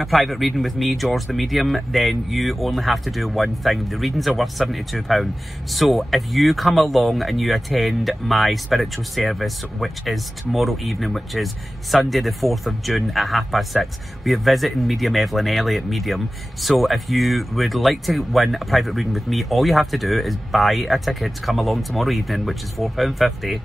a private reading with me, George the Medium, then you only have to do one thing. The readings are worth £72. So if you come along and you attend my spiritual service, which is tomorrow evening, which is Sunday the 4th of June at half past six, we are visiting Medium Evelyn Elliott Medium. So if you would like to win a private reading with me, all you have to do is buy a ticket to come along tomorrow evening, which is £4.50.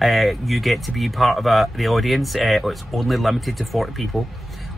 Uh, you get to be part of a, the audience. Uh, it's only limited to 40 people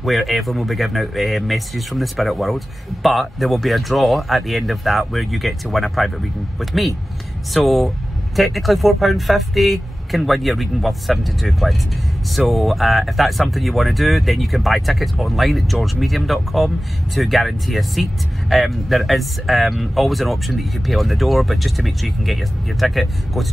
where Evelyn will be giving out uh, messages from the spirit world. But there will be a draw at the end of that where you get to win a private reading with me. So technically £4.50 win you a reading worth 72 quid. So uh, if that's something you want to do, then you can buy tickets online at georgemedium.com to guarantee a seat. Um, there is um, always an option that you can pay on the door, but just to make sure you can get your, your ticket, go to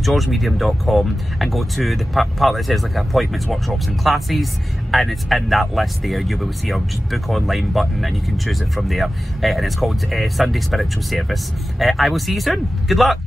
georgemedium.com and go to the part that says like appointments, workshops and classes, and it's in that list there. You will be able to see a book online button and you can choose it from there. Uh, and it's called uh, Sunday Spiritual Service. Uh, I will see you soon. Good luck.